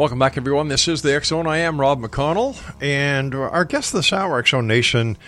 Welcome back, everyone. This is the Zone. I am Rob McConnell, and our guest this hour, Zone Nation,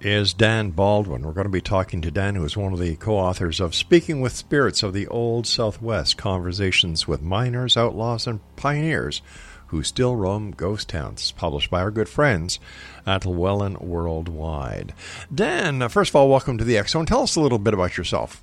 is Dan Baldwin. We're going to be talking to Dan, who is one of the co authors of Speaking with Spirits of the Old Southwest Conversations with Miners, Outlaws, and Pioneers Who Still Roam Ghost Towns, published by our good friends at Llewellyn Worldwide. Dan, first of all, welcome to the Zone. Tell us a little bit about yourself.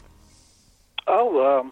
Oh, um,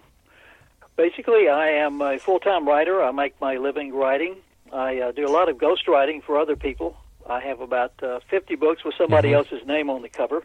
basically, I am a full time writer. I make my living writing. I uh, do a lot of ghost writing for other people. I have about uh, 50 books with somebody Mhm. else's name on the cover.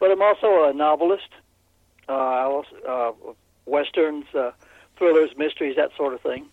But I'm also a novelist. Uh, I also, uh, westerns, uh, thrillers, mysteries, that sort of thing.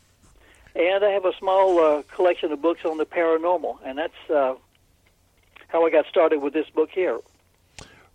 And I have a small uh, collection of books on the paranormal, and that's uh, how I got started with this book here.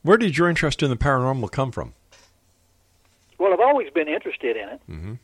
Where did your interest in the paranormal come from? Well, I've always been interested in it. Mm-hmm.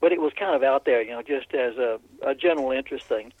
but it was kind of out there, you know, just as a, a general interest thing.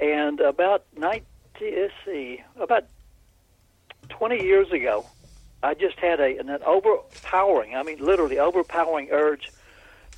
And about 19, let's see, about 20 years ago, I just had a an overpowering, I mean, literally overpowering urge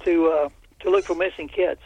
to uh, to look for missing kids.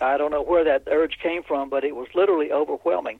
I don't know where that urge came from, but it was literally overwhelming.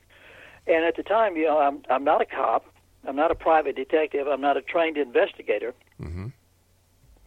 And at the time, you know, I'm I'm not a cop, I'm not a private detective, I'm not a trained investigator. Mm-hmm.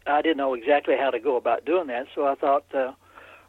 I didn't know exactly how to go about doing that, so I thought, uh,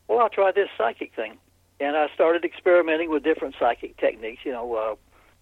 well, I'll try this psychic thing. And I started experimenting with different psychic techniques, you know, uh,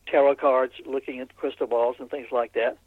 tarot cards, looking at crystal balls and things like that.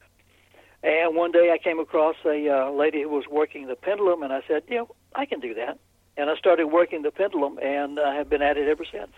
And one day I came across a uh, lady who was working the pendulum, and I said, you know, I can do that. And I started working the pendulum, and I have been at it ever since.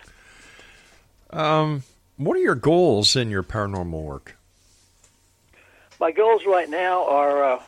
Um, what are your goals in your paranormal work? My goals right now are uh,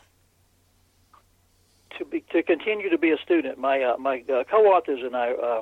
to be to continue to be a student. My uh, my uh, co-authors and I, uh,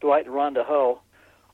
Dwight and Rhonda Hull,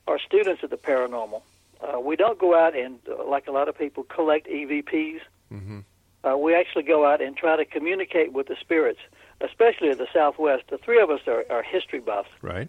are students of the paranormal. Uh, we don't go out and, uh, like a lot of people, collect EVPs. Mm-hmm. Uh, we actually go out and try to communicate with the spirits, especially of the Southwest. The three of us are, are history buffs, Right.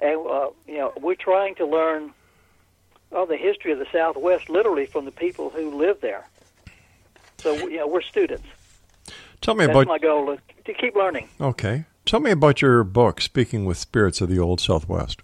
and uh, you know we're trying to learn oh, the history of the Southwest, literally from the people who live there. So you know we're students. Tell me That's about my goal is to keep learning. Okay. Tell me about your book, Speaking with Spirits of the Old Southwest.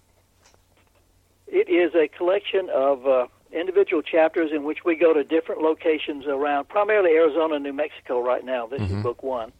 It is a collection of uh, individual chapters in which we go to different locations around, primarily Arizona and New Mexico right now. This Mhm. is book one.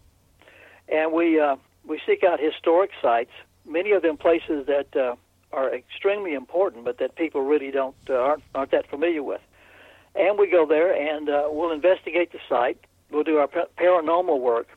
And we, uh, we seek out historic sites, many of them places that uh, are extremely important, but that people really don't uh, aren't, aren't that familiar with. And we go there and uh, we'll investigate the site. We'll do our paranormal work,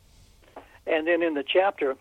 and then in the chapter,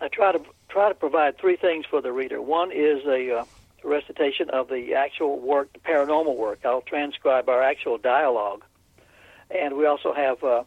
I try to try to provide three things for the reader. One is a uh, recitation of the actual work, the paranormal work. I'll transcribe our actual dialogue, and we also have. Uh,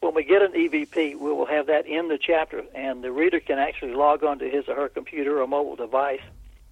when we get an EVP, we will have that in the chapter, and the reader can actually log onto his or her computer or mobile device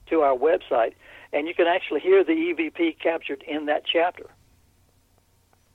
to our website, and you can actually hear the EVP captured in that chapter.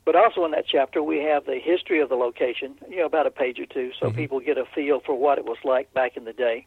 But also in that chapter, we have the history of the location, you know, about a page or two, so mm-hmm. people get a feel for what it was like back in the day.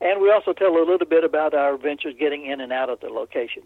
And we also tell a little bit about our adventures getting in and out of the location.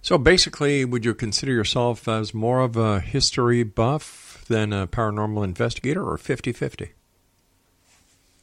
So basically, would you consider yourself as more of a history buff than a paranormal investigator or 50 50?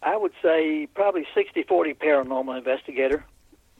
I would say probably 60 40 paranormal investigator.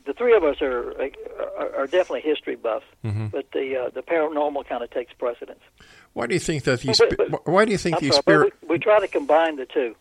The three of us are are, are definitely history buffs, Mm-hmm. but the uh, the paranormal kind of takes precedence. Why do you think that these? But- why do you think I'm these sorry, spirit? but we, we try to combine the two.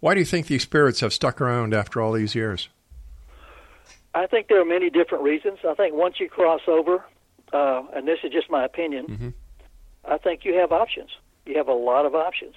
Why do you think these spirits have stuck around after all these years? I think there are many different reasons. I think once you cross over, uh, and this is just my opinion, Mm-hmm. I think you have options. You have a lot of options,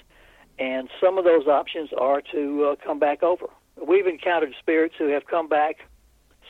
and some of those options are to uh, come back over. We've encountered spirits who have come back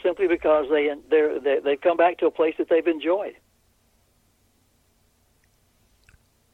simply because they they're, they they've come back to a place that they've enjoyed.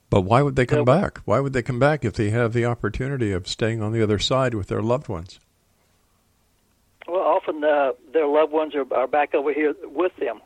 But why would they come back? Why would they come back if they have the opportunity of staying on the other side with their loved ones? Well, often uh, their loved ones are, are back over here with them.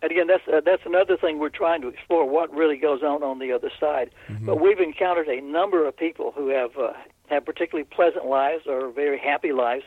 And again, that's uh, that's another thing we're trying to explore what really goes on on the other side. But we've encountered a number of people who have uh, have particularly pleasant lives or very happy lives.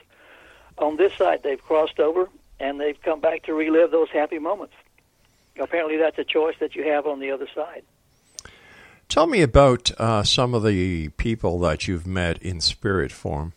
On this side, they've crossed over and they've come back to relive those happy moments. Apparently, that's a choice that you have on the other side. Tell me about uh, some of the people that you've met in spirit form.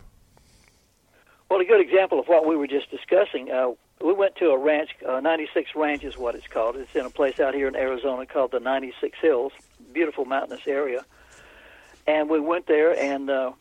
Well, a good example of what we were just discussing. Uh, we went to a ranch, uh, 96 Ranch is what it's called. It's in a place out here in Arizona called the 96 Hills, beautiful mountainous area. And we went there and uh,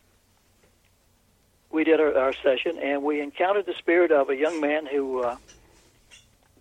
we did our, our session, and we encountered the spirit of a young man who uh,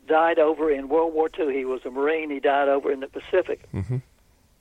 died over in World War II. He was a Marine. He died over in the Pacific, Mhm.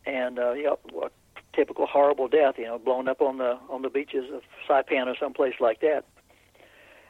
and uh, you know, what typical horrible death. You know, blown up on the on the beaches of Saipan or someplace like that.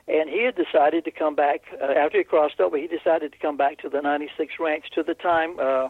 And he had decided to come back uh, after he crossed over. He decided to come back to the 96 Ranch to the time, uh,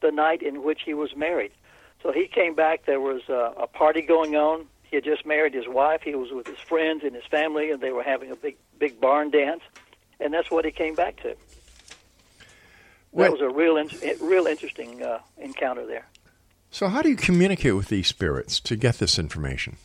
the night in which he was married. So he came back. There was uh, a party going on. He had just married his wife. He was with his friends and his family, and they were having a big, big barn dance. And that's what he came back to. Well- That was a real, real interesting uh, encounter there. So, how do you communicate with these spirits to get this information?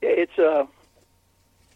It's uh,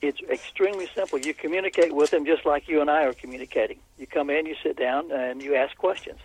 it's extremely simple. You communicate with them just like you and I are communicating. You come in, you sit down, and you ask questions.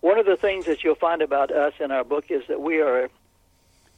One of the things that you'll find about us in our book is that we are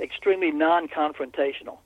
extremely non-confrontational.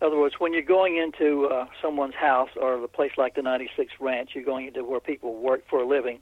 In other words, when you're going into uh, someone's house or a place like the 96 Ranch, you're going into where people work for a living.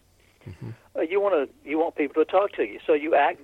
Uh, you want to you want people to talk to you, so you act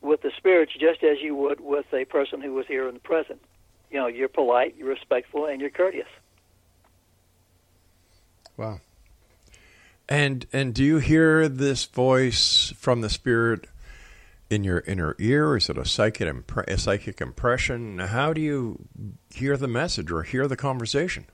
with the spirits just as you would with a person who was here in the present. You know, you're polite, you're respectful, and you're courteous. Wow. And and do you hear this voice from the spirit in your inner ear? Is it a psychic impre- a psychic impression? How do you hear the message or hear the conversation?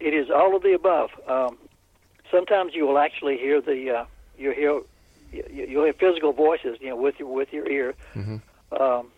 It is all of the above. Um, sometimes you will actually hear the uh, you hear you, you'll hear physical voices, you know, with your with your ear. Um,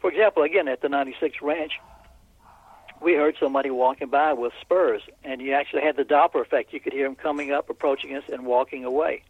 for example, again at the 96 Ranch, we heard somebody walking by with spurs, and you actually had the Doppler effect. You could hear him coming up, approaching us, and walking away.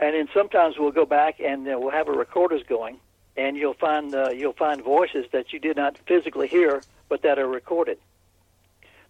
And then sometimes we'll go back and uh, we'll have our recorders going, and you'll find uh, you'll find voices that you did not physically hear, but that are recorded.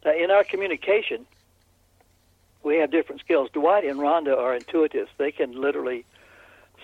Now, in our communication, we have different skills. Dwight and Rhonda are intuitives; they can literally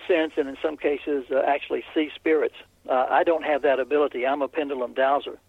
sense, and in some cases, uh, actually see spirits. Uh, I don't have that ability. I'm a pendulum dowser.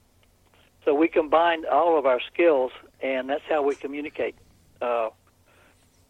So we combine all of our skills, and that's how we communicate.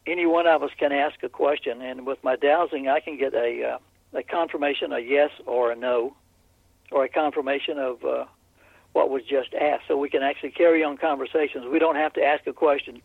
Any one of us can ask a question, and with my dowsing, I can get a uh, a confirmation, a yes or a no, or a confirmation of uh, what was just asked. So we can actually carry on conversations. We don't have to ask a question,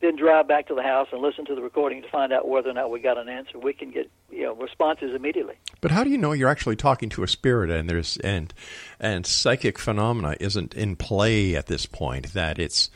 then drive back to the house and listen to the recording to find out whether or not we got an answer. We can get you know responses immediately. But how do you know you're actually talking to a spirit and there's and and psychic phenomena isn't in play at this point? That it's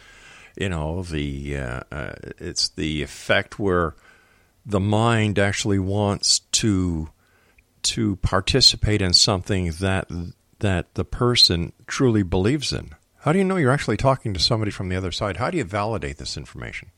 you know the uh, uh, it's the effect where the mind actually wants to to participate in something that that the person truly believes in. How do you know you're actually talking to somebody from the other side? How do you validate this information?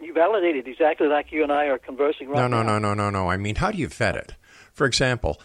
You validate it exactly like you and I are conversing right No, no, now. no, no, no, no. I mean, how do you vet it? For example,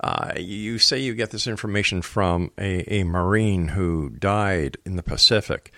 uh, you say you get this information from a, a Marine who died in the Pacific.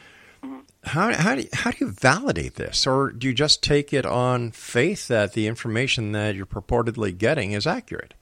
How, how, do you, how do you validate this? Or do you just take it on faith that the information that you're purportedly getting is accurate?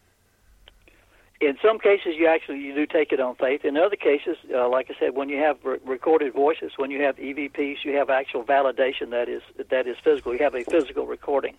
in some cases, you actually you do take it on faith. In other cases, uh, like I said, when you have re- recorded voices, when you have EVPs, you have actual validation that is that is physical. You have a physical recording.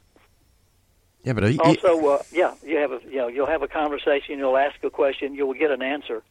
Yeah, but uh, Also, uh, yeah, you have a you know you'll have a conversation. You'll ask a question. You'll get an answer,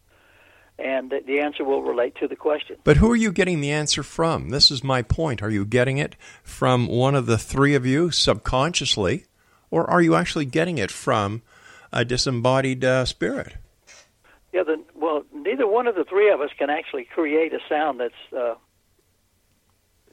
and the, the answer will relate to the question. But who are you getting the answer from? This is my point. Are you getting it from one of the three of you subconsciously, or are you actually getting it from a disembodied uh, spirit? Yeah, the, well, neither one of the three of us can actually create a sound that's, uh,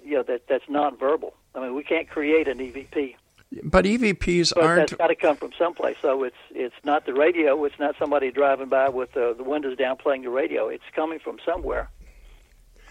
you know, that that's nonverbal. I mean, we can't create an EVP, But EVPs but aren't. that's got to come from someplace. So it's it's not the radio. It's not somebody driving by with uh, the windows down playing the radio. It's coming from somewhere,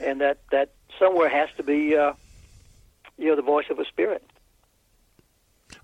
and that that somewhere has to be, uh, you know, the voice of a spirit.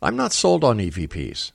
I'm not sold on EVPs.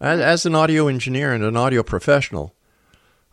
As, as an audio engineer and an audio professional,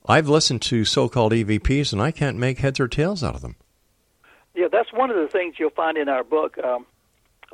I've listened to so-called EVPs and I can't make heads or tails out of them. Yeah, that's one of the things you'll find in our book. Um,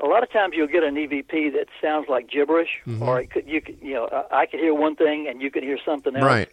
a lot of times you'll get an EVP that sounds like gibberish, Mm-hmm. or it could, you could, you know, I could hear one thing and you could hear something else, Right.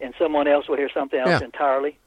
and someone else will hear something else Yeah. entirely.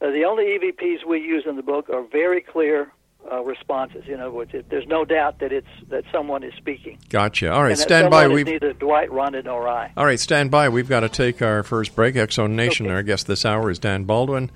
Uh, the only EVPs we use in the book are very clear uh, responses. In other words, it, there's no doubt that it's that someone is speaking. Gotcha. All right, and stand by. We've neither Dwight, Rhonda, nor I. All right, stand by. We've got to take our first break. X Zone Nation, Okay. our guest this hour is Dan Baldwin.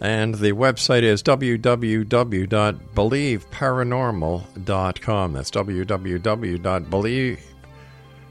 And the website is www.believeparanormal.com. That's www.believe,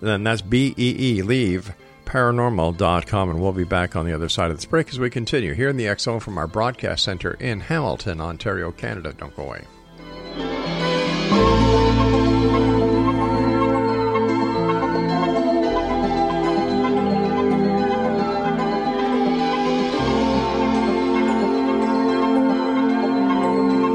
then that's B E E, leave, paranormal.com. And we'll be back on the other side of this break as we continue here in the X Zone from our broadcast center in Hamilton, Ontario, Canada. Don't go away.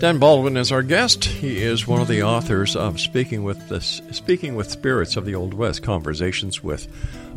Dan Baldwin is our guest. He is one of the authors of Speaking with the Speaking with Spirits of the Old West: Conversations with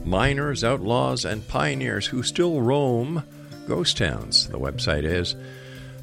Miners, Outlaws, and Pioneers Who Still Roam Ghost Towns. The website is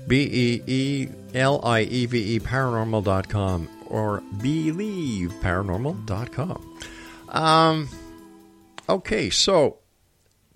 B E E L I E V E paranormal.com or believeparanormal.com. Um, okay, so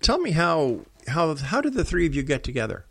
tell me how how how did the three of you get together?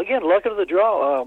Again, luck of the draw. Uh,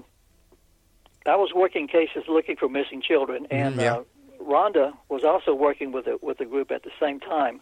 I was working cases looking for missing children, and Mm, yeah. uh, Rhonda was also working with a, with the group at the same time.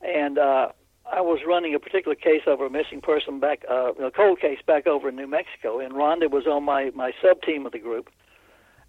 And uh, I was running a particular case over a missing person back, uh, a cold case back over in New Mexico, and Rhonda was on my my sub team of the group.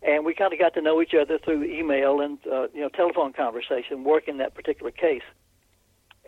And we kind of got to know each other through email and uh, you know telephone conversation, working that particular case.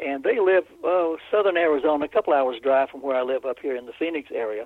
And they live uh, southern Arizona, a couple hours drive from where I live up here in the Phoenix area.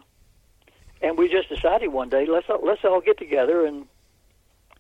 And we just decided one day let's all, let's all get together and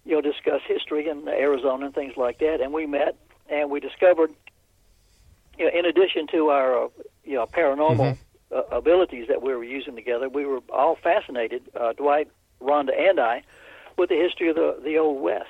you know discuss history in Arizona and things like that. And we met and we discovered, you know, in addition to our uh, you know paranormal uh, abilities that we were using together, we were all fascinated, uh, Dwight, Rhonda, and I, with the history of the the Old West.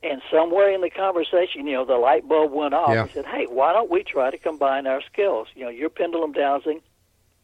And somewhere in the conversation, you know, the light bulb went off. Yeah. We said, "Hey, why don't we try to combine our skills? You know, your pendulum dowsing,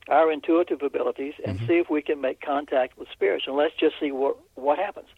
our intuitive abilities, and see if we can make contact with spirits, and let's just see what what happens."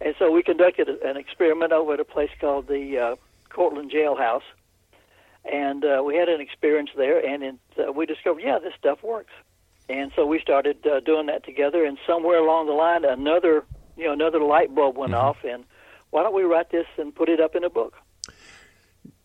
And so we conducted a- an experiment over at a place called the uh, Courtland Jailhouse, and uh, we had an experience there, and in, uh, we discovered, yeah, this stuff works. And so we started uh, doing that together, and somewhere along the line, another you know another light bulb went off, and why don't we write this and put it up in a book?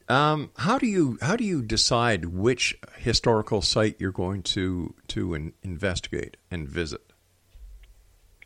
Um, how do you how do you decide which historical site you're going to to in, investigate and visit?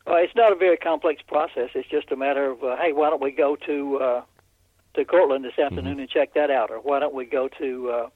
Uh, it's not a very complex process. It's just a matter of, uh, hey, why don't we go to uh, to Courtland this afternoon and check that out, or why don't we go to uh,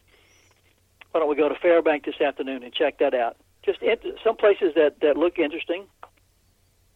why don't we go to Fairbank this afternoon and check that out? Just in, some places that that look interesting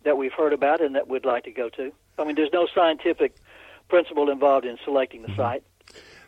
that we've heard about and that we'd like to go to. I mean, there's no scientific principle involved in selecting the site.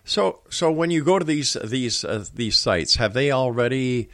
So so when you go to these these uh, these sites, have they already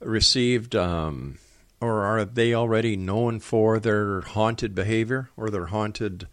received um, or are they already known for their haunted behavior or their haunted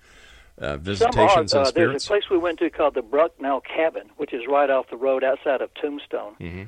uh, Some are. visitations Uh, there's a place we went to called the Brucknell Cabin, which is right off the road outside of Tombstone. Mm-hmm.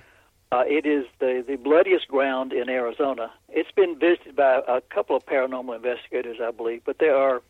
Uh, it is the, the bloodiest ground in Arizona. It's been visited by a couple of paranormal investigators, I believe, but there are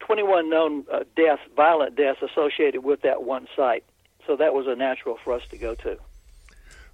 21 known uh, deaths, violent deaths, associated with that one site. So that was a natural for us to go to.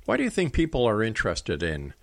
Why do you think people are interested in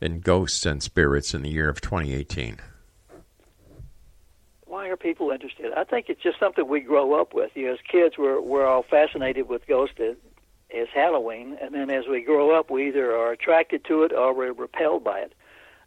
in ghosts and spirits in the year of 2018? Why are people interested? I think it's just something we grow up with. You know, as kids, we're we're all fascinated with ghosts as, as Halloween, and then as we grow up, we either are attracted to it or we're repelled by it.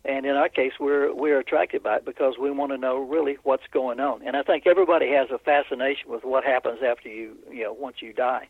And in our case, we're we're attracted by it because we want to know really what's going on. And I think everybody has a fascination with what happens after you you know once you die.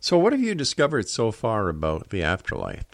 So, what have you discovered so far about the afterlife?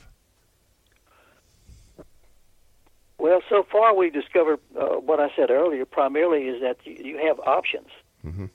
Well, so far we discovered uh, what I said earlier. Primarily is that you, you have options Mhm.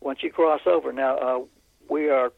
once you cross over. Now uh, we are,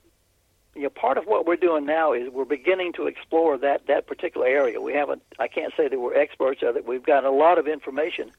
you know, part of what we're doing now is we're beginning to explore that that particular area. We haven't. I can't say that we're experts of it. We've got a lot of information,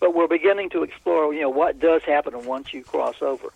but we're beginning to explore. You know, what does happen once you cross over.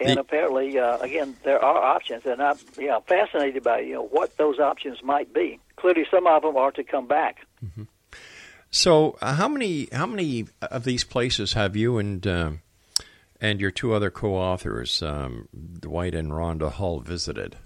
And The- apparently, uh, again, there are options, and I'm, you know, fascinated by you know what those options might be. Clearly, some of them are to come back. So, uh, how many how many of these places have you and um, and your two other co-authors, um, Dwight and Rhonda Hull, visited?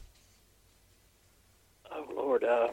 Oh Lord, uh,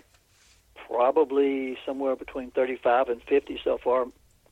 probably somewhere between thirty-five and fifty so far.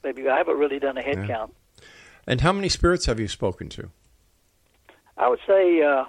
Maybe I haven't really done a head Yeah. count. And how many spirits have you spoken to? I would say uh,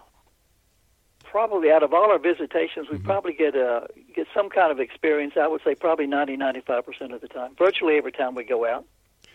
probably out of all our visitations, Mm-hmm. we probably get uh, get some kind of experience. I would say probably 90, 95 percent of the time. Virtually every time we go out.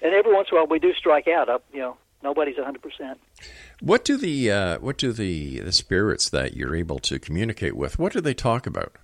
And every once in a while, we do strike out. Up, you know, nobody's 100 percent. What do the uh, what do the the spirits that you're able to communicate with? What do they talk about?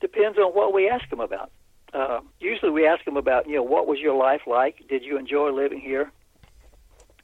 Depends on what we ask them about. Uh, usually, we ask them about, you know, what was your life like? Did you enjoy living here?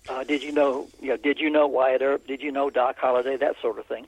Uh, did you know, you know, did you know Wyatt Earp? Did you know Doc Holliday? That sort of thing.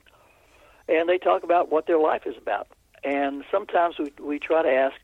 And they talk about what their life is about. And sometimes we we try to ask,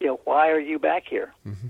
you know, why are you back here? Mm-hmm.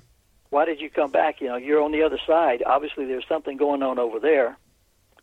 Why did you come back? You know, you're on the other side. Obviously, there's something going on over there.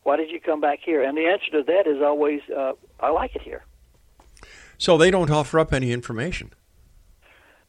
Why did you come back here? And the answer to that is always, uh, I like it here. So they don't offer up any information.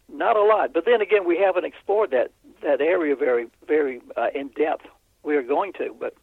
Not a lot, but then again, we haven't explored that that area very very uh, in depth. We are going to, but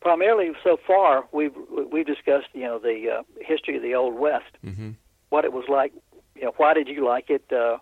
primarily so far we've we've discussed you know the uh, history of the Old West, mm-hmm. what it was like. You know, why did you like it? Uh,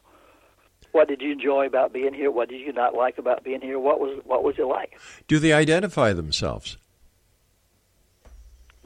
what did you enjoy about being here? What did you not like about being here? What was what was it like? Do they identify themselves?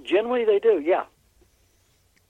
Generally, they do. Yeah,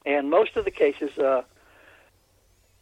and most of the cases, uh,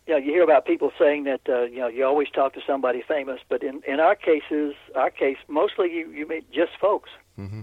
you know, you hear about people saying that uh, you know you always talk to somebody famous, but in in our cases, our case, mostly you you meet just folks. Mm-hmm.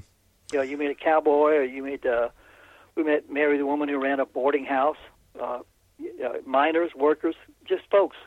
You know, you meet a cowboy, or you meet uh, we met Mary, the woman who ran a boarding house, uh, you know, miners, workers, just folks.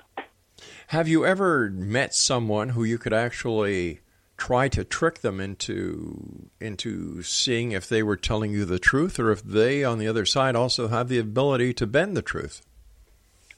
Have you ever met someone who you could actually try to trick them into into seeing if they were telling you the truth, or if they, on the other side, also have the ability to bend the truth?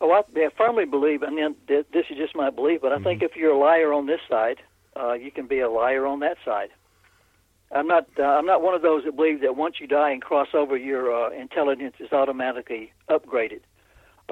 Oh, I, I firmly believe, and then this is just my belief, but I Mm-hmm. think if you're a liar on this side, uh, you can be a liar on that side. I'm not. Uh, I'm not one of those that believe that once you die and cross over, your uh, intelligence is automatically upgraded,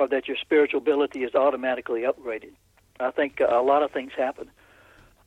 or that your spiritual ability is automatically upgraded. I think uh, a lot of things happen.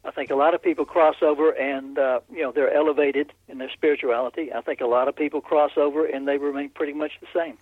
I think a lot of people cross over and uh, you know they're elevated in their spirituality. I think a lot of people cross over and they remain pretty much the same.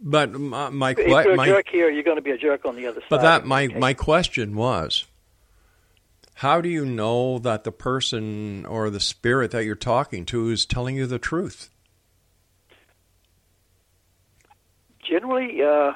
But my my, If you're a my jerk here, you're going to be a jerk on the other But side. But that my Okay. my question was, how do you know that the person or the spirit that you're talking to is telling you the truth? generally uh,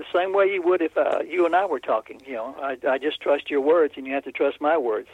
the same way you would if uh, you and I were talking. You know, I, I just trust your words, and you have to trust my words.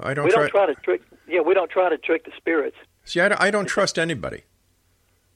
I don't we try. don't try to trick. Yeah, we don't try to trick the spirits. See, I don't, I don't trust anybody.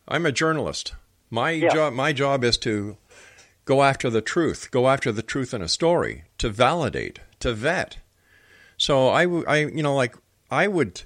I'm a journalist. My Yeah. job my job is to go after the truth, go after the truth in a story, to validate, to vet. So I, I you know, like I would,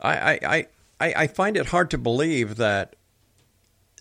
I, I, I, I I find it hard to believe that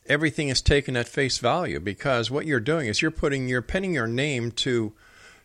everything is taken at face value because what you're doing is you're putting you're pinning your name to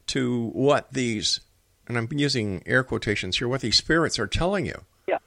to what these and I'm using air quotations here what these spirits are telling you. Yeah.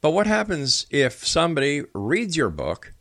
But what happens if somebody reads your book,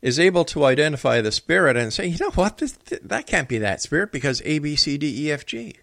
is able to identify the spirit and say, you know what, this, that can't be that spirit because A, B, C, D, E, F, G.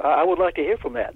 I I would like to hear from that.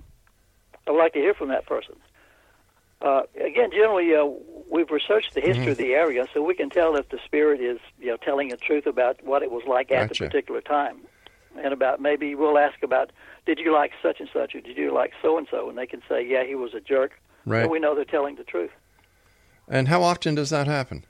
I would like to hear from that person. Uh, again, generally, uh, we've researched the history Mm-hmm. of the area, so we can tell if the spirit is, you know, telling the truth about what it was like at Gotcha. the particular time, and about maybe we'll ask about, did you like such and such, or did you like so and so, and they can say, yeah, he was a jerk. Right. So we know they're telling the truth. And how often does that happen?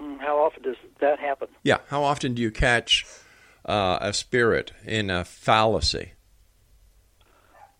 Mm, How often does that happen? Yeah. How often do you catch uh, a spirit in a fallacy?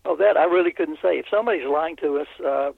Oh, that I really couldn't say. If somebody's lying to us, uh,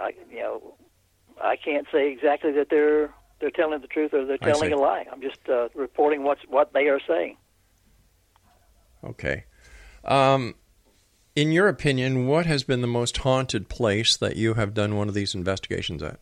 I, you know, I can't say exactly that they're they're telling the truth or they're telling a lie. I'm just uh, reporting what's what they are saying. Okay. Um, in your opinion, what has been the most haunted place that you have done one of these investigations at?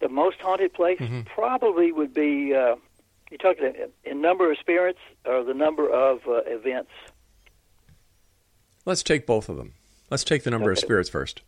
The most haunted place Mm-hmm. probably would be uh, you talk in, in number of spirits or the number of uh, events. Let's take both of them. Let's take the number of spirits first.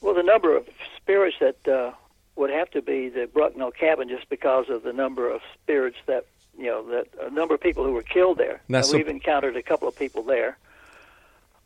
Well, the number of spirits that uh, would have to be the Brucknell cabin, just because of the number of spirits that you know that a number of people who were killed there. That's we've the- encountered a couple of people there.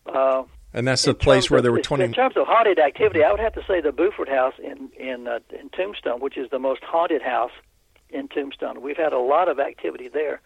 Uh, And that's the place where there were 20. In terms of haunted activity, I would have to say the Buford House in in uh, in Tombstone, which is the most haunted house in Tombstone. We've had a lot of activity there.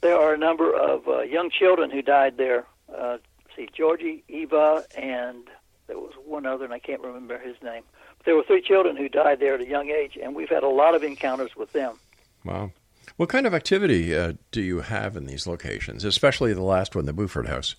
There are a number of uh, young children who died there. Uh, see, Georgie, Eva, and there was one other, and I can't remember his name. But there were three children who died there at a young age, and we've had a lot of encounters with them. Wow. What kind of activity uh, do you have in these locations, especially the last one, the Buford House?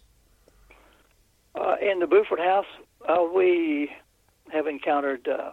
Uh, in the Buford House, uh, we have encountered. Uh,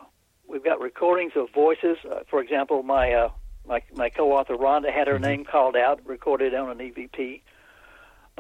we've got recordings of voices. Uh, for example, my uh, my my co-author Rhonda had her Mm-hmm. name called out, recorded on an EVP.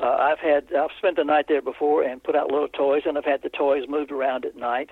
Uh, I've had I've spent the night there before and put out little toys, and I've had the toys moved around at night.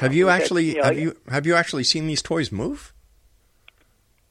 Have you we've had- actually you know, have you have you actually seen these toys move?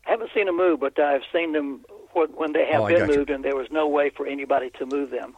haven't seen them move, but I've seen them when they have Oh, been moved, and there was no way for anybody to move them.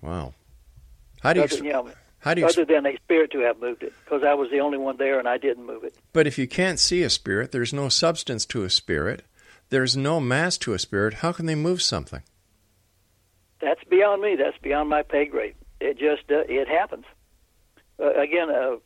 Wow. How do you? Other, you know, How do you? other than a spirit to have moved it, because I was the only one there and I didn't move it. But if you can't see a spirit, there's no substance to a spirit, there's no mass to a spirit. How can they move something? That's beyond me. That's beyond my pay grade. It just uh, it happens. Uh, again, uh,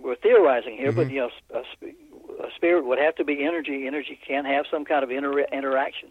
we're theorizing here, but you know, a, sp- a spirit would have to be energy. Energy can have some kind of inter- interaction.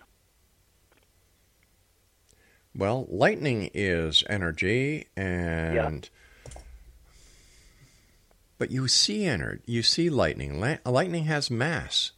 Well, lightning is energy, and but you see energy. You see lightning. La- lightning has mass.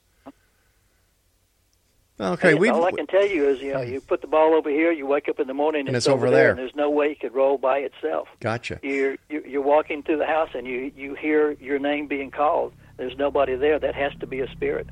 Okay, we all I can tell you is, you know, you put the ball over here. You wake up in the morning and, And it's, over there. and there's no way it could roll by itself. gotcha. You're you- you're walking through the house and you you hear your name being called. There's nobody there. That has to be a spirit.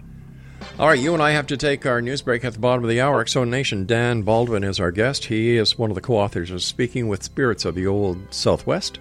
All right, you and I have to take our news break at the bottom of the hour. X Zone Nation, Dan Baldwin is our guest. He is one of the co authors of Speaking with Spirits of the Old Southwest.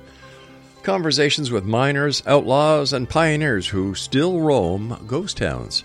Conversations with miners, outlaws, and pioneers who still roam ghost towns.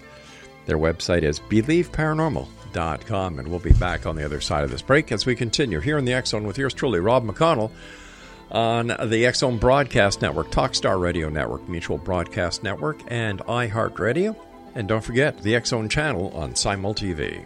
Their website is believeparanormal.com, and we'll be back on the other side of this break as we continue here in the Zone with yours truly, Rob McConnell, on the Zone Broadcast Network, Talkstar Radio Network, Mutual Broadcast Network, and iHeartRadio. And don't forget the Zone channel on Simul TV.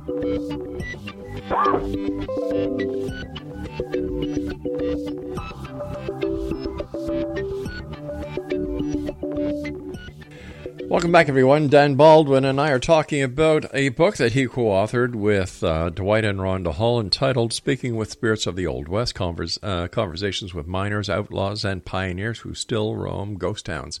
Welcome back, everyone. Dan Baldwin and I are talking about a book that he co authored with uh, Dwight and Rhonda Hull entitled Speaking with Spirits of the Old West Convers- uh, Conversations with Miners, Outlaws, and Pioneers Who Still Roam Ghost Towns.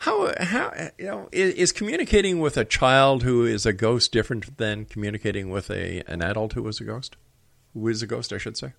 How, how you know, is, is communicating with a child who is a ghost different than communicating with a an adult who is a ghost? Who is a ghost, I should say?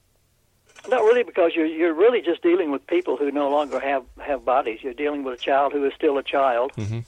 Not really, because you're you're really just dealing with people who no longer have have bodies. You're dealing with a child who is still a child. Mhm.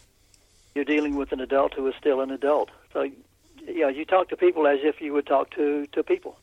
You're dealing with an adult who is still an adult. So, you know, you talk to people as if you would talk to to people.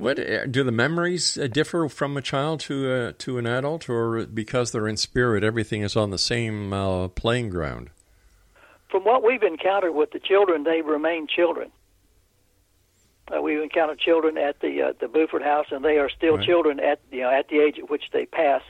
What uh, do the memories uh, differ from a child to uh, to an adult, or because they're in spirit, everything is on the same uh, playing ground? From what we've encountered with the children, they remain children. Uh, we've encountered children at the uh, the Buford House, and they are still Right. children at you know at the age at which they pass.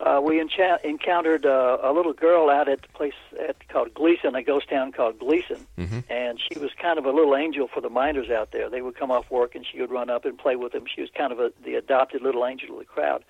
Uh, we encha- encountered uh, a little girl out at the place at, called Gleeson, a ghost town called Gleeson, Mm-hmm. and she was kind of a little angel for the miners out there. They would come off work, and she would run up and play with them. She was kind of a, the adopted little angel of the crowd,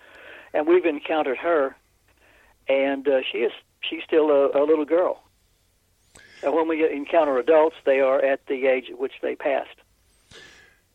and we've encountered her, and uh, she is she's still a, a little girl. And when we encounter adults, they are at the age at which they passed.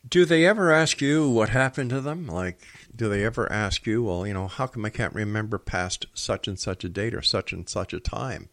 Do they ever ask you what happened to them? Like, do they ever ask you, well, you know, how come I can't remember past such and such a date or such and such a time?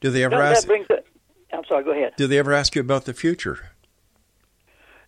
Do they ever No, ask? that brings it. I'm sorry. Go ahead. Do they ever ask you about the future?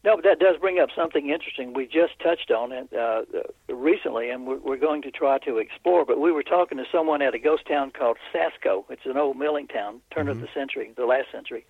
No, but that does bring up something interesting. We just touched on it uh, recently, and we're, we're going to try to explore. But we were talking to someone at a ghost town called Sasco. It's an old milling town, turn of the century, the last century.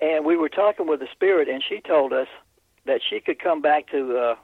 And we were talking with the spirit, and she told us that she could come back to uh,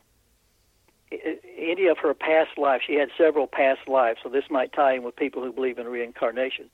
any of her past lives. She had several past lives, so this might tie in with people who believe in reincarnation.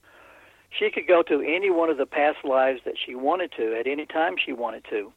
She could go to any one of the past lives that she wanted to at any time she wanted to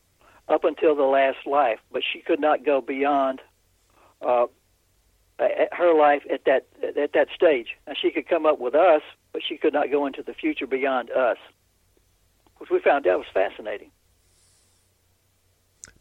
up until the last life, but she could not go beyond uh, her life at that at that stage. Now she could come up with us, but she could not go into the future beyond us, which we found out was fascinating.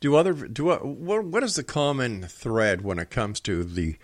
Do other do uh, what? What is the common thread when it comes to the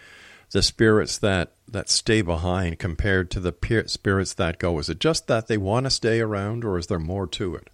the spirits that that stay behind compared to the peer, spirits that go? Is it just that they want to stay around, or is there more to it?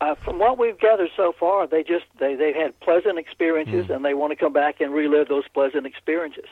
Uh, from what we've gathered so far, they just they they've had pleasant experiences, and they want to come back and relive those pleasant experiences.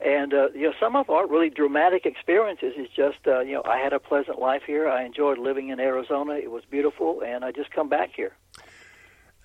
And uh, you know, some of our really dramatic experiences is just uh, you know I had a pleasant life here. I enjoyed living in Arizona. It was beautiful, and I just come back here.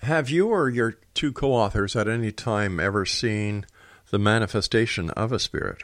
Have you or your two co-authors at any time ever seen the manifestation of a spirit?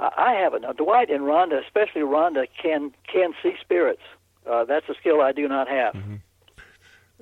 I I haven't. Now, Dwight and Rhonda, especially Rhonda, can can see spirits. Uh, that's a skill I do not have.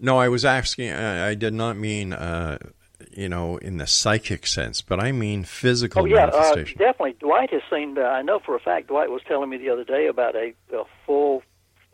No, I was asking. I, I did not mean, uh, you know, in the psychic sense, but I mean physical Oh yeah, uh, definitely. Dwight has seen. Uh, I know for a fact. Dwight was telling me the other day about a, a full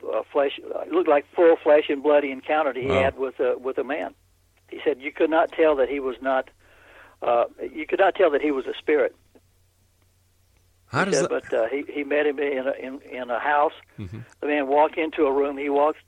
uh, flesh. Uh, it looked like full flesh and bloody encounter that he Wow. had with a with a man. He said you could not tell that he was not. Uh, you could not tell that he was a spirit. How does said, that? But uh, he he met him in a in, in a house. Mhm. The man walked into a room. He walked.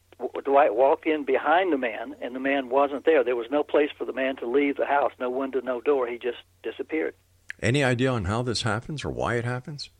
Dwight walked in behind the man, and the man wasn't there. There was no place for the man to leave the house. No window, no door. He just disappeared. Any idea on how this happens or why it happens?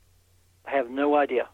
I have no idea.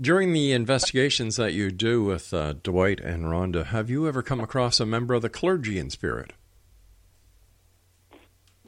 During the investigations that you do with uh, Dwight and Rhonda, have you ever come across a member of the clergy in spirit?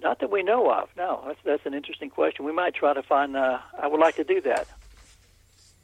Not that we know of. No, that's that's an interesting question. We might try to find. Uh, I would like to do that.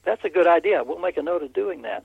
that's a good idea. We'll make a note of doing that.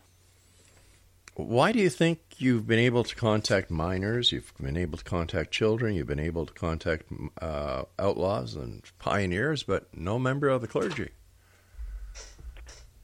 Why do you think you've been able to contact miners? You've been able to contact children. You've been able to contact uh, outlaws and pioneers, but no member of the clergy.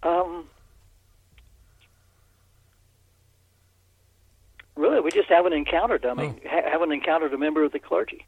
Um, really, we just haven't encountered. I mean, Oh. ha- haven't encountered a member of the clergy.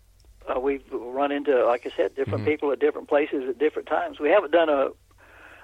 Uh, we've run into, like I said, different Mm-hmm. people at different places at different times. We haven't done a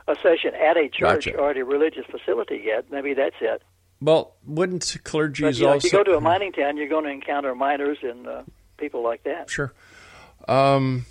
a session at a church Gotcha. or at a religious facility yet. Maybe that's it. Well, wouldn't clergy know, if you go to a mining town, you're going to encounter miners and uh, people like that. Sure. Um,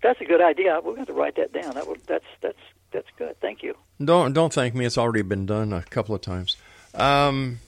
That's a good idea. We're going to write that down. That would, that's that's that's good. Thank you. Don't don't thank me. It's already been done a couple of times. Um,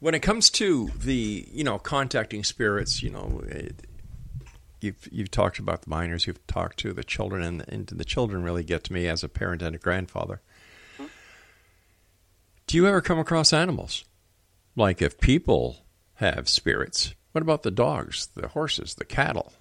when it comes to the you know contacting spirits, you know, it, you've you've talked about the miners, you've talked to the children, and, and the children really get to me as a parent and a grandfather. Do you ever come across animals? Like if people have spirits, what about the dogs, the horses, the cattle?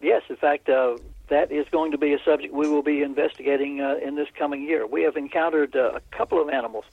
Yes, in fact, uh, that is going to be a subject we will be investigating uh, in this coming year. We have encountered uh, a couple of animals.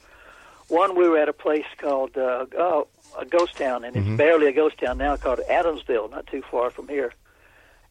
One, we were at a place called uh, oh, a ghost town, and it's barely a ghost town now, called Adamsville, not too far from here.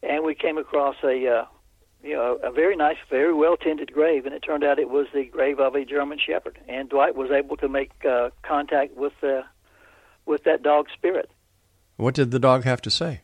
And we came across a, uh, you know, a very nice, very well tended grave, and it turned out it was the grave of a German Shepherd. And Dwight was able to make uh, contact with uh, with that dog's spirit. What did the dog have to say?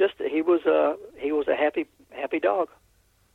Just he was a he was a happy happy dog,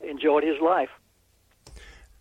enjoyed his life.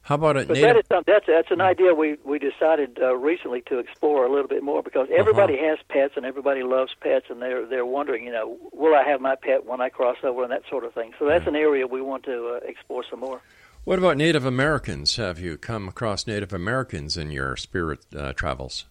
How about a But native? that is that's that's an idea we we decided uh, recently to explore a little bit more because everybody has pets and everybody loves pets and they're they're wondering you know will I have my pet when I cross over and that sort of thing. So that's an area we want to uh, explore some more. What about Native Americans? Have you come across Native Americans in your spirit uh, travels?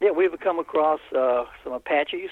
Yeah, we've come across uh, some Apaches.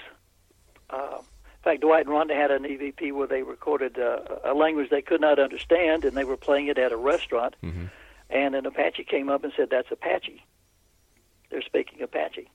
In fact, Dwight and Rhonda had an EVP where they recorded uh, a language they could not understand, and they were playing it at a restaurant. And an Apache came up and said, "That's Apache." They're speaking Apache.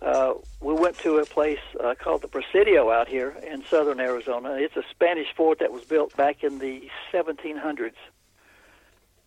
Uh, we went to a place uh, called the Presidio out here in southern Arizona. It's a Spanish fort that was built back in the 1700s,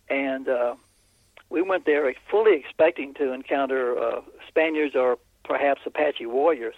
and uh, we went there fully expecting to encounter uh, Spaniards or perhaps Apache warriors.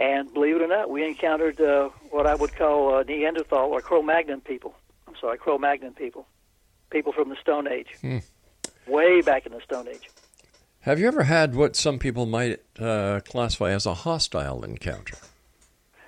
And believe it or not, we encountered uh, what I would call uh, Neanderthal or Cro-Magnon people. I'm sorry, Cro-Magnon people, people from the Stone Age, way back in the Stone Age. Have you ever had what some people might uh, classify as a hostile encounter?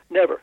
Never.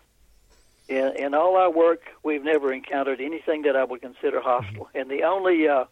In, in all our work, we've never encountered anything that I would consider hostile. And the only, uh,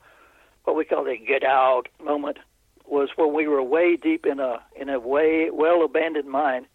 what we call the get out moment, was when we were way deep in a in a way well abandoned mine,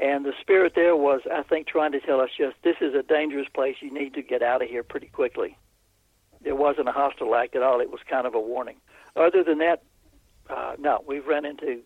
and the spirit there was, I think, trying to tell us just this is a dangerous place. You need to get out of here pretty quickly. There wasn't a hostile act at all. It was kind of a warning. Other than that, uh, no, we've run into,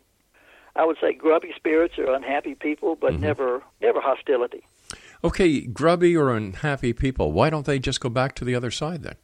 I would say, grubby spirits or unhappy people, but never never hostility. Okay, grubby or unhappy people, why don't they just go back to the other side then?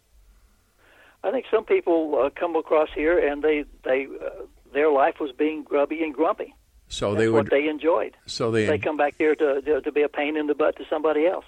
I think some people uh, come across here and they they uh, their life was being grubby and grumpy. So That's they what would. they enjoyed. so they. They come back here to, to to be a pain in the butt to somebody else.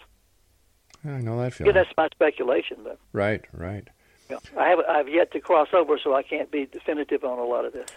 I know that Yeah, that's my speculation, but right, right. know, I have I've yet to cross over, so I can't be definitive on a lot of this.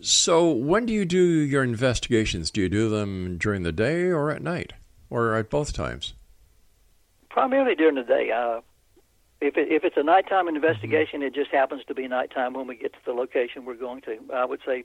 So when do you do your investigations? Do you do them during the day or at night, or at both times? Primarily during the day. Uh, if it, if it's a nighttime investigation, it just happens to be nighttime when we get to the location we're going to. I would say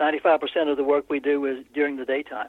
95% of the work we do is during the daytime.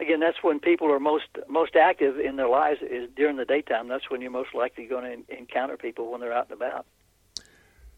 Again, that's when people are most most active in their lives is during the daytime. That's when you're most likely going to encounter people when they're out and about.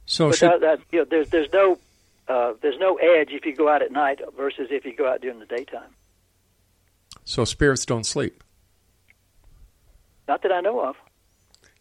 So but should, that, that, you know, there's there's no uh, there's no edge if you go out at night versus if you go out during the daytime. so spirits don't sleep. Not that I know of.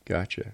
Gotcha.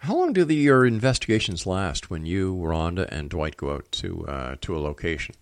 How long do the, your investigations last when you, Rhonda, and Dwight go out to uh, to a location?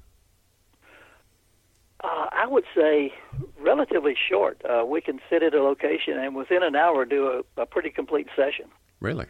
Uh, I would say relatively short. Uh, we can sit at a location and within an hour do a, a pretty complete session. Really?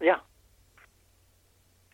Yeah.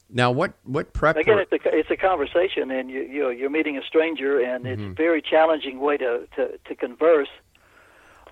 Now, what what prep? Again, it's a it's a conversation, and you you know, you're meeting a stranger, and it's Mm-hmm. a very challenging way to to, to converse.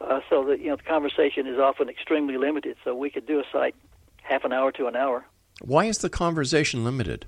Uh, so that you know the conversation is often extremely limited. So we could do a site half an hour to an hour. Why is the conversation limited?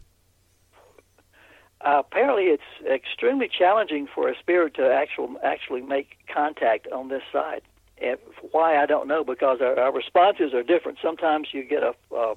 Uh, apparently, it's extremely challenging for a spirit to actual actually make contact on this side. And why I don't know because our, our responses are different. Sometimes you get a, a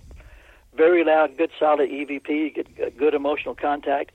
very loud, good, solid EVP, you get good emotional contact,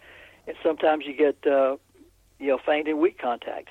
and sometimes you get uh, you know faint and weak contact.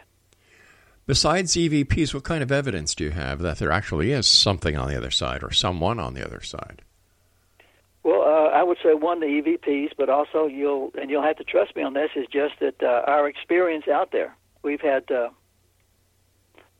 Besides EVPs, what kind of evidence do you have that there actually is something on the other side or someone on the other side? Well, uh, I would say one the EVPs, but also you'll and you'll have to trust me on this. Is just that uh, our experience out there. We've had uh,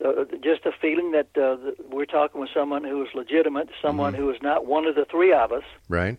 uh, just a feeling that uh, we're talking with someone who is legitimate, someone Mm-hmm. who is not one of the three of us, Right.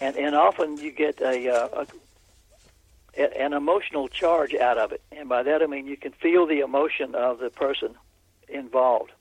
and and often you get a, uh, a an emotional charge out of it, and by that I mean you can feel the emotion of the person involved,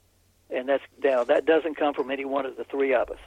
and that's now that doesn't come from any one of the three of us.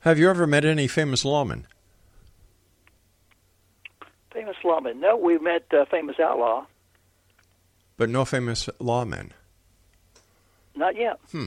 Have you ever met any famous lawmen? Famous lawman? No, we met uh, famous outlaw. But no famous lawmen. Not yet. Hmm.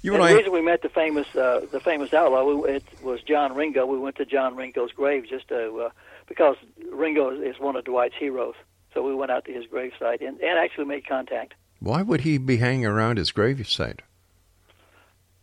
You and and the I. reason we met the famous uh, the famous outlaw we, it was John Ringo. We went to John Ringo's grave just to uh, because Ringo is one of Dwight's heroes. So we went out to his gravesite and, and actually made contact. Why would he be hanging around his gravesite?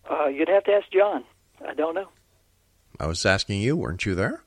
Uh, you'd have to ask John. I don't know. I was asking you, weren't you there?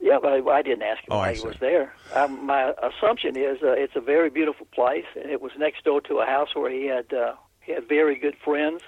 Yeah, but I, I didn't ask him Oh, why he was there. Um, my assumption is uh, it's a very beautiful place, and it was next door to a house where he had uh, he had very good friends.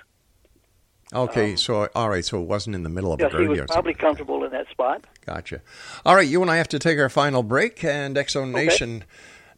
Okay, um, so all right, so it wasn't in the middle of Yes, a he was graveyard. probably comfortable in that spot. Gotcha. All right, you and I have to take our final break, and X Zone Nation,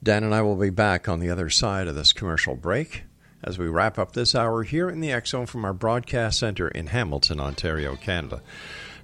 Dan and I will be back on the other side of this commercial break as we wrap up this hour here in the X Zone from our broadcast center in Hamilton, Ontario, Canada.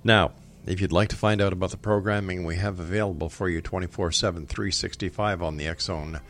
Now, if you'd like to find out about the programming we have available for you 24 7, 365 on the X Zone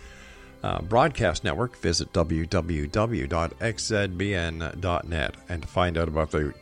uh, broadcast network, visit www.xzbn.net. And find out about the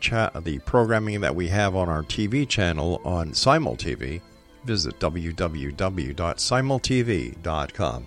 the programming that we have on our TV channel on Simul TV, visit www.simultv.com.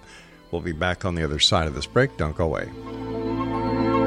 We'll be back on the other side of this break. Don't go away.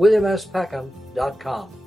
www.williamspeckham.com.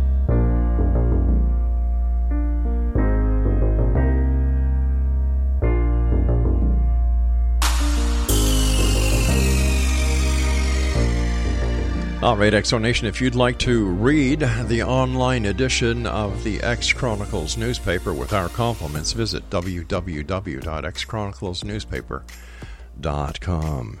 All right, X Zone Nation, if you'd like to read the online edition of the X Chronicles newspaper with our compliments, visit www.xchroniclesnewspaper.com.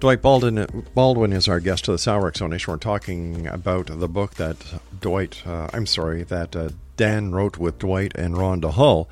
Dwight Baldwin, Baldwin is our guest to this hour, X Zone Nation. We're talking about the book that Dwight, uh, I'm sorry, that uh, Dan wrote with Dwight and Rhonda Hull.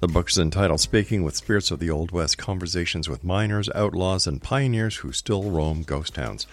The book is entitled Speaking with Spirits of the Old West Conversations with Miners, Outlaws, and Pioneers Who Still Roam Ghost Towns.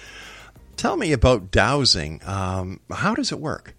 Tell me about dowsing. Um, how does it work?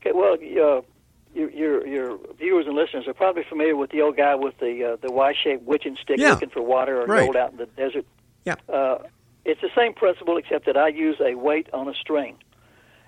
Okay, well, uh, your, your your viewers and listeners are probably familiar with the old guy with the uh, the Y-shaped witching stick Yeah. looking for water or Right. gold out in the desert. Yeah. Uh, it's the same principle, except that I use a weight on a string,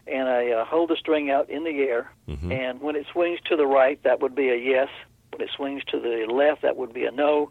and I uh, hold the string out in the air, Mm-hmm. and when it swings to the right, that would be a yes. When it swings to the left, that would be a no.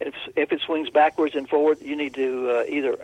If if it swings backwards and forward, you need to uh, either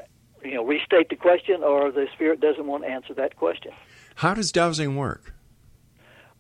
you know restate the question, or the spirit doesn't want to answer that question. How does dowsing work?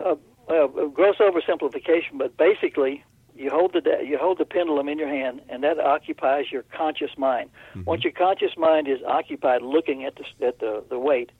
uh, well, gross oversimplification, but basically, you hold the you hold the pendulum in your hand, and that occupies your conscious mind. Once your conscious mind is occupied looking at the at the, the weight,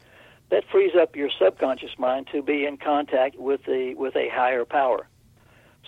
that frees up your subconscious mind to be in contact with the with a higher power.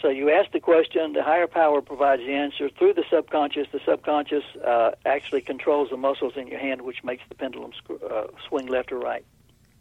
So you ask the question, the higher power provides the answer through the subconscious. The subconscious uh, actually controls the muscles in your hand, which makes the pendulum sc- uh, swing left or right.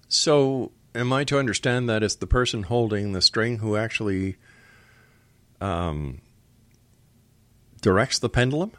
So, am I to understand that it's the person holding the string who actually um, directs the pendulum?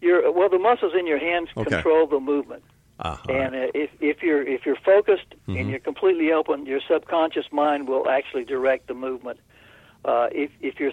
Your well, the muscles in your hands Okay. control the movement. Uh-huh. And uh, if if you're if you're focused Mhm. and you're completely open, your subconscious mind will actually direct the movement. Uh, if if you're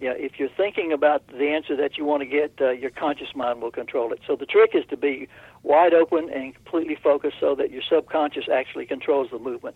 yeah, if you're thinking about the answer that you want to get, uh, your conscious mind will control it. So the trick is to be wide open and completely focused, so that your subconscious actually controls the movement.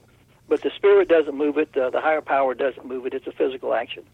But the spirit doesn't move it. Uh, the higher power doesn't move it. It's a physical action.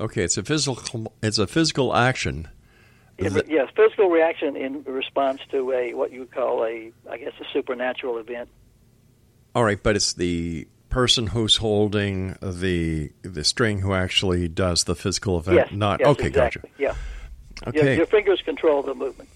Okay, it's a physical. It's a physical action. Yeah, yes, physical reaction in response to a what you would call a, I guess, a supernatural event. all right, but it's the person who's holding the the string who actually does the physical event. yes, not yes, okay. exactly. Yeah. Gotcha. Your, Okay. your fingers control the movement.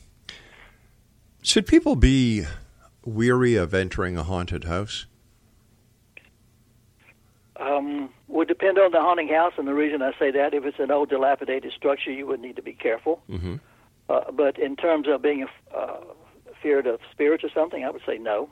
Should people be weary of entering a haunted house? Um, would depend on the haunting house, and the reason I say that, if it's an old dilapidated structure, you would need to be careful. Mm-hmm. Uh, but in terms of being uh, feared of spirits or something, I would say no.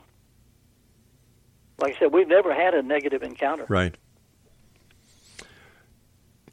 Like I said, we've never had a negative encounter. Right.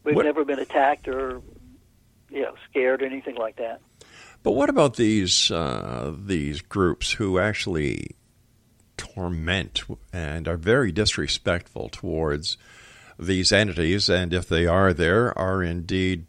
We've What- never been attacked or, you know, scared or anything like that. But what about these uh, these groups who actually torment and are very disrespectful towards these entities, and if they are there, are indeed,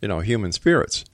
you know, human spirits?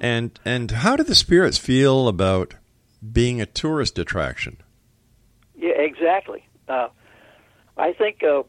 And and how do the spirits feel about being a tourist attraction? Yeah, exactly. Uh, I think uh,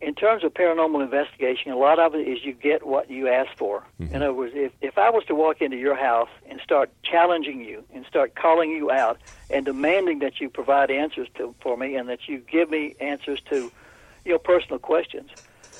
in terms of paranormal investigation, a lot of it is you get what you ask for. In other words, if, if I was to walk into your house and start challenging you and start calling you out and demanding that you provide answers to for me and that you give me answers to you know personal questions,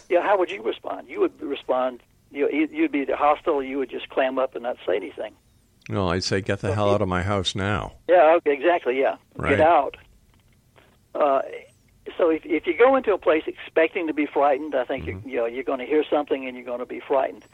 you know, how would you respond? You would respond. You know, you'd be either hostile, or you would just clam up and not say anything. No, I'd say, get the hell out of my house now. Yeah, okay, exactly. Yeah, Right. get out. Uh, so if if you go into a place expecting to be frightened, I think Mm-hmm. you, you know you're going to hear something and you're going to be frightened.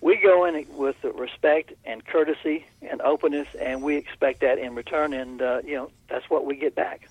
We go in with respect and courtesy and openness, and we expect that in return, and uh, you know that's what we get back.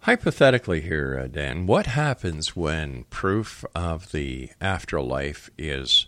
Hypothetically, here, uh, Dan, what happens when proof of the afterlife is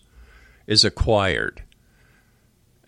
is acquired,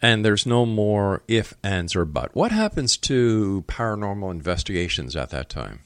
and there's no more if, ands, or but? What happens to paranormal investigations at that time?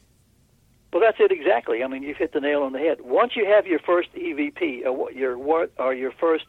Well, that's it exactly. I mean, you've hit the nail on the head. Once you have your first EVP, or your what, or your first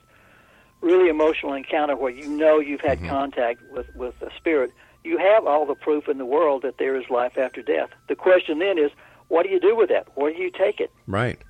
really emotional encounter where you know you've had Mm-hmm. contact with with a spirit, you have all the proof in the world that there is life after death. The question then is, what do you do with that? Where do you take it? Right.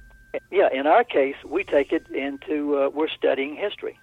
Yeah, in our case, we take it into uh, we're studying history.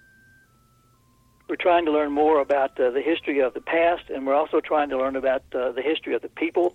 We're trying to learn more about uh, the history of the past, and we're also trying to learn about uh, the history of the people,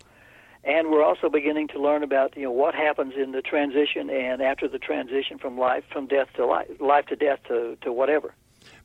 and we're also beginning to learn about you know what happens in the transition and after the transition from life from death to life, life to death to to whatever.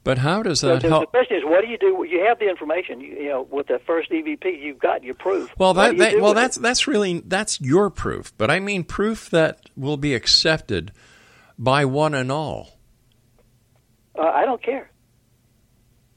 But how does So that the, the question is, what do you do? You have the information. You, you know, with the first EVP, you've got your proof. Well, that, that well, with it? that's that's really that's your proof. But I mean proof that will be accepted by one and all. Uh, I don't care.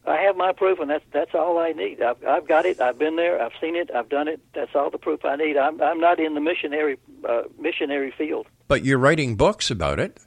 I have my proof, and that's that's all I need. I've, I've got it. I've been there. I've seen it. I've done it. That's all the proof I need. I'm I'm not in the missionary uh, missionary field, But you're writing books about it.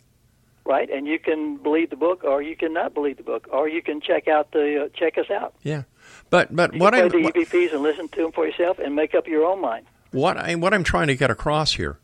right? And you can believe the book, or you can not believe the book, or you can check out the uh, check us out. Yeah. But but You what I'm play the EVPs and listen to them for yourself, and make up your own mind. what I what I'm trying to get across here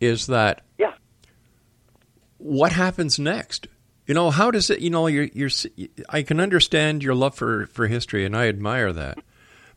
is that Yeah. what happens next? You know, how does it? You know, you're you're. I can understand your love for for history, and I admire that.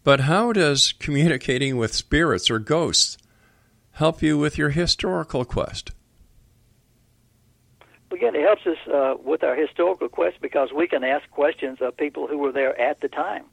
But how does communicating with spirits or ghosts help you with your historical quest? Again, it helps us uh, with our historical quest because we can ask questions of people who were there at the time.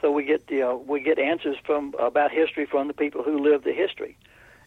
So we get you know, we get answers from about history from the people who lived the history,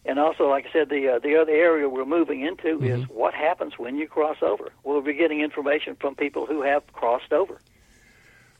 and also, like I said, the uh, the other area we're moving into is what happens when you cross over. We'll be getting information from people who have crossed over.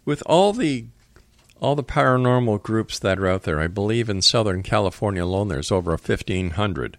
with all the all the paranormal groups that are out there, I believe in Southern California alone, there's over fifteen hundred.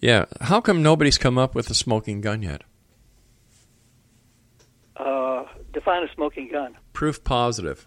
Yeah, how come nobody's come up with a smoking gun yet? Uh, define a smoking gun. Proof positive.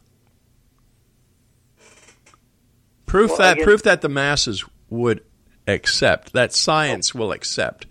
Proof Well, that again- proof that the masses would accept, that science will accept,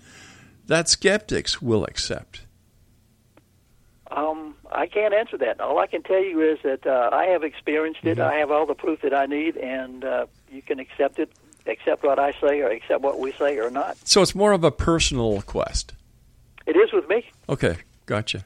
that skeptics will accept. Um, I can't answer that. All I can tell you is that uh, I have experienced it. I have all the proof that I need, and uh, you can accept it, accept what I say, or accept what we say, or not. So it's more of a personal quest. It is with me. Okay, gotcha.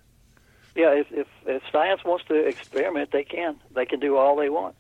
Yeah, if, if if science wants to experiment, they can. They can do all they want,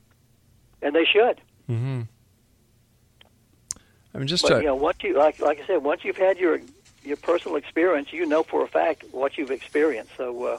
and they should. Mm-hmm. I'm just But uh, you know, once you like like I said, once you've had your your personal experience, you know for a fact what you've experienced. So uh,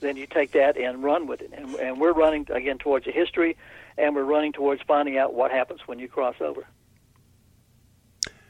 then you take that and run with it. And, and we're running again towards the history, and we're running towards finding out what happens when you cross over.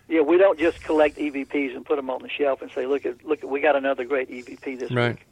Yeah, we don't just collect EVPs and put them on the shelf and say, "Look at look, at, we got another great EVP this right. week."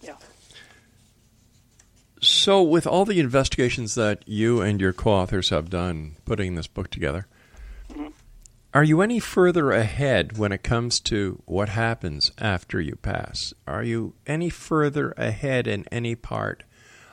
Yeah. So, with all the investigations that you and your co-authors have done putting this book together, are you any further ahead when it comes to what happens after you pass? Are you any further ahead in any part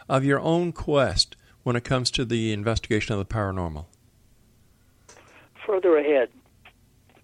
of your own quest when it comes to the investigation of the paranormal? further ahead.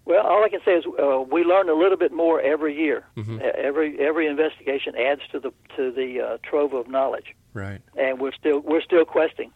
Well, all I can say is uh, we learn a little bit more every year. Mhm. Uh, Every every investigation adds to the to the uh, trove of knowledge, Right. and we're still we're still questing.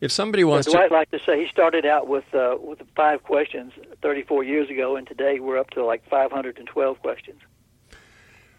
If somebody wants Dwight to, like to say he started out with uh, with five questions 34 years ago, and today we're up to like 512 questions.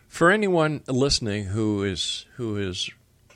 for anyone listening who is who is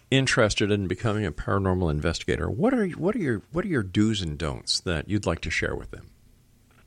interested in becoming a paranormal investigator, what are what are your what are your do's and don'ts that you'd like to share with them,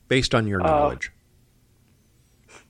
based on your Uh, knowledge?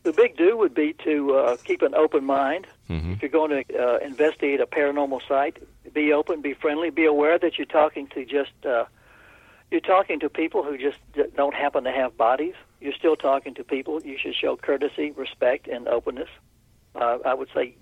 The big do would be to uh, keep an open mind. Mhm. If you're going to uh, investigate a paranormal site, be open, be friendly, be aware that you're talking to just uh, you're talking to people who just don't happen to have bodies. You're still talking to people. You should show courtesy, respect, and openness. Uh, I would say,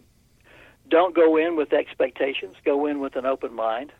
don't go in with expectations. Go in with an open mind.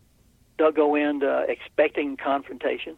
Don't go in uh, expecting confrontation.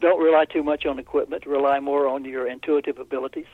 Don't rely too much on equipment. Rely more on your intuitive abilities.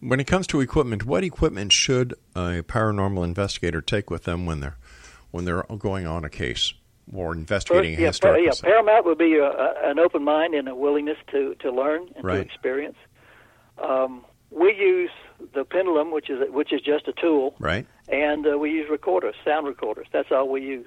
When it comes to equipment, what equipment should a paranormal investigator take with them when they're when they're going on a case or investigating First, a yeah, historical yeah, site? paramount would be a, a, an open mind and a willingness to, to learn and Right. to experience. Um, we use the pendulum, which is which is just a tool, Right. and uh, we use recorders, sound recorders. That's all we use.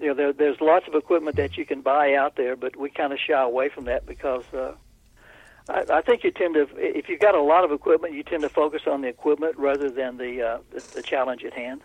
You know, there, there's lots of equipment that you can buy out there, but we kind of shy away from that because uh, I, I think you tend to, if you've got a lot of equipment, you tend to focus on the equipment rather than the uh, the, the challenge at hand.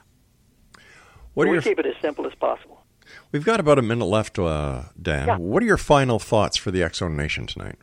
What we your, keep it as simple as possible. we've got about a minute left, uh, Dan. Yeah. What are your final thoughts for the X Zone Nation tonight?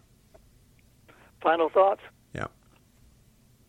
Final thoughts? Yeah.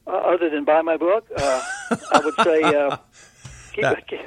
Uh, other than buy my book, uh, I would say uh, keep, That- it, keep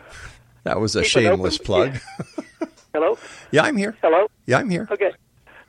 That was a it shameless open, plug. Hello, Yeah, I'm here. hello. Yeah, I'm here. Okay.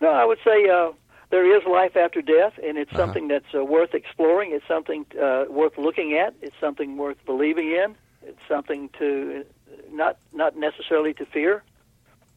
No, I would say uh, there is life after death, and it's Uh-huh. something that's uh, worth exploring. It's something uh, worth looking at. It's something worth believing in. It's something to not not necessarily to fear,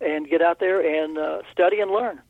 and get out there and uh, study and learn.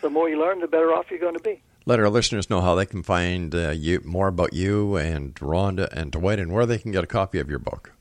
The more you learn, the better off you're going to be. Let our listeners know how they can find uh, you more about you and Rhonda and Dwight, and where they can get a copy of your book.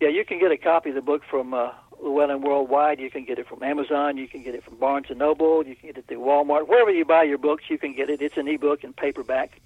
Yeah, you can get a copy of the book from uh, Llewellyn Worldwide. You can get it from Amazon. You can get it from Barnes and Noble. You can get it through Walmart. Wherever you buy your books, you can get it. It's an ebook and paperback.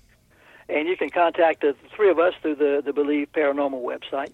And you can contact the three of us through the the Believe Paranormal website.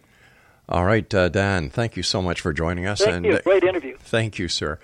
All right, uh, Dan, thank you so much for joining us. Thank and you. uh, Great interview. Thank you, sir.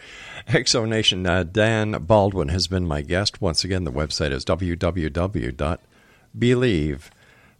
X Zone Nation, uh, Dan Baldwin has been my guest. Once again, the website is www.believe.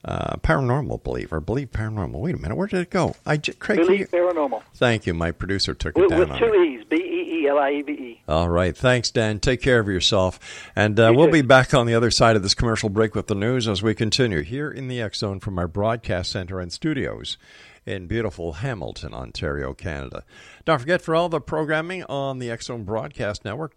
Uh, paranormal believe or believe paranormal. Wait a minute, where did it go? I j- Craig, Believe Paranormal thank you. My producer took it with, down. with two. E's. B E E L I E V E. All right. Thanks, Dan. Take care of yourself. And uh, You we'll too. be back on the other side of this commercial break with the news as we continue here in the X Zone from our broadcast center and studios in beautiful Hamilton, Ontario, Canada. Don't forget for all the programming on the X Zone Broadcast Network,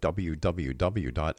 www.xzbn.net.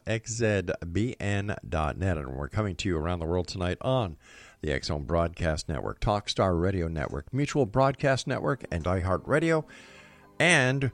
And we're coming to you around the world tonight on the X Zone Broadcast Network, Talkstar Radio Network, Mutual Broadcast Network, and iHeartRadio and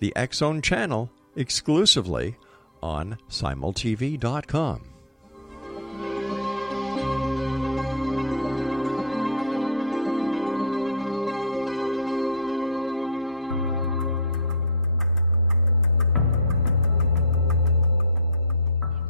the X Zone channel exclusively on simultv.com.